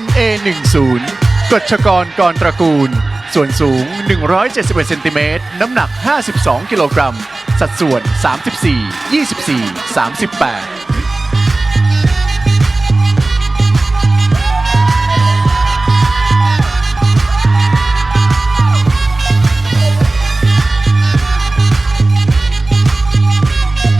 NA 10 กฎชกรกรตระกูล ส่วนสูง 171เซนติเมตรน้ำหนัก 52 กิโลกรัม สัดส่วน 34 24 38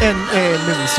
NA10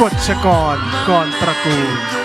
กฎชกรก่อนตระกูล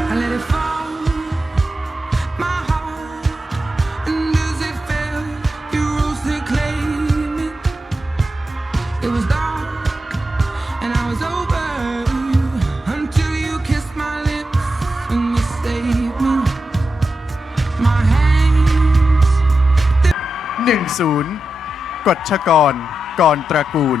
10กฎชกรกรตระกูล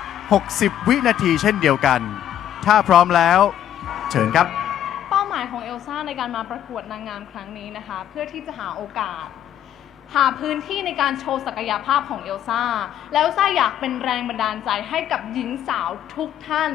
60 วินาทีเช่นเดียวกัน ถ้าพร้อมแล้ว เชิญครับ เป้าหมายของเอลซ่าในการมาประกวดนางงามครั้งนี้นะคะ เพื่อที่จะหาโอกาส หาพื้นที่ในการโชว์ศักยภาพของเอลซ่า แล้วซ่าอยากเป็นแรงบันดาลใจให้กับหญิงสาวทุกท่าน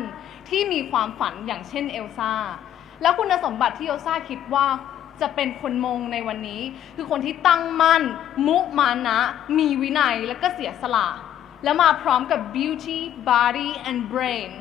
ที่มีความฝันอย่างเช่นเอลซ่า แล้วคุณสมบัติที่เอลซ่าคิดว่า จะเป็นคนมงในวันนี้ คือคนที่ตั้งมั่น มุมานะ มีวินัยและก็เสียสละ แล้วมาพร้อมกับ beauty body and brain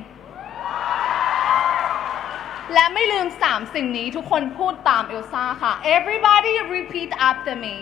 และไม่ลืม 3 สิ่งนี้ทุกคนพูดตามเอลซ่าค่ะ everybody repeat after me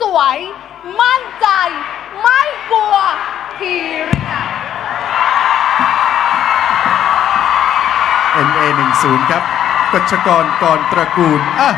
สวย มั่นใจ ไม่กลัว period NA 10 ครับ กฎชกรกรตระกูลอะ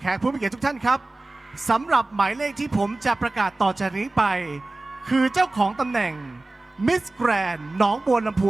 แขกผู้มีเกียรติทุกท่านครับสำหรับหมายเลขที่ผมจะประกาศต่อจากนี้ไป คือเจ้าของตำแหน่ง Miss Grand หนองบัวลำพู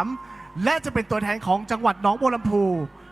2023 และจะเป็นตัวแทนของจังหวัดหนองบัวลำพู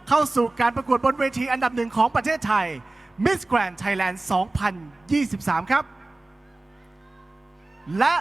เข้าสู่การประกวดบนเวทีอันดับหนึ่งของประเทศไทย Miss Grand Thailand 2023 ครับ และ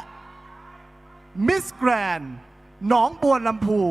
มิสแกรนหนองบัวลำพู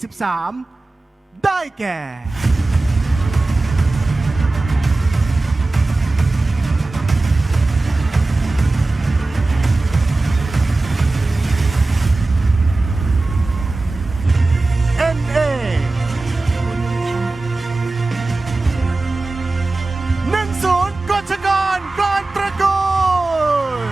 2023 ได้แก่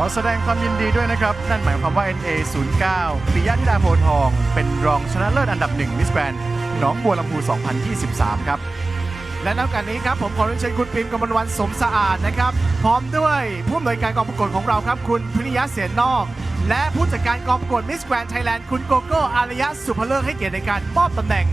อแสดงความยินดีด้วยนะครับ นั่นหมายความว่า NA 09ปิยะธิดาโพธิ์ทอง เป็นรองชนะเลิศอันดับหนึ่งมิสแกรนหนองบัวลำพู 2023 ครับ และนอกจากนี้ครับ ผมขอเรียนเชิญคุณปิมกมลวันสมสะอาดนะครับ พร้อมด้วยผู้อำนวยการกองประกวดของเราครับ คุณพิริยะเสียนนอก และผู้จัดการกองประกวดมิสแกรนไทยแลนด์คุณโกโก้อารยะสุภเลิกให้เกียรติในการมอบตำแหน่ง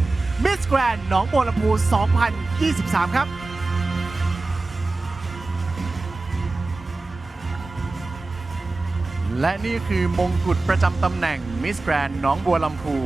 มิสแกรนหนองบัวลำพู 2023 ครับ และนี่คือมงกุฎประจำตำแหน่งมิสแกรนน้องบัวลำพู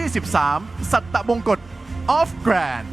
2023 สัตตบงกฎออฟแกรน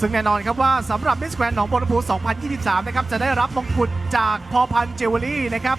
ซึ่งแน่นอนครับว่าสำหรับมิสแกรนหนองบัวลำพู 2023 นะครับ จะได้รับมงกุฎจากพอพันเจวเวลรี่นะครับ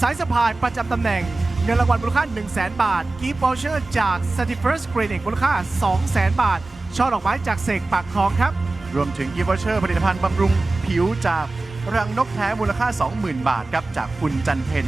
สายสะพายประจำตำแหน่งเงินรางวัลมูลค่า 1 0 0 0 0 0 บาทกีฟวอลเชอร์จาก c e r t i f i r s t Clinic มูลค่า 2 0 0 0 0 0 บาท ช่อดอกไม้จากเสกปากคลองครับ รวมถึงกิฟต์วอเชอร์ผลิตภัณฑ์บำรุงผิวจาก รังนกแท้มูลค่า 20,000 บาทครับจากคุณจันเพน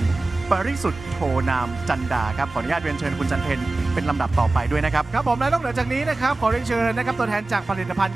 ปริสุทธิ์โทนามจันดาครับขออนุญาตเรียนเชิญคุณจันเพนเป็นลำดับต่อไปด้วยนะครับ ครับผมและนอกเหนือจากนี้นะครับขอเรียนเชิญนะครับตัวแทนจากผลิตภัณฑ์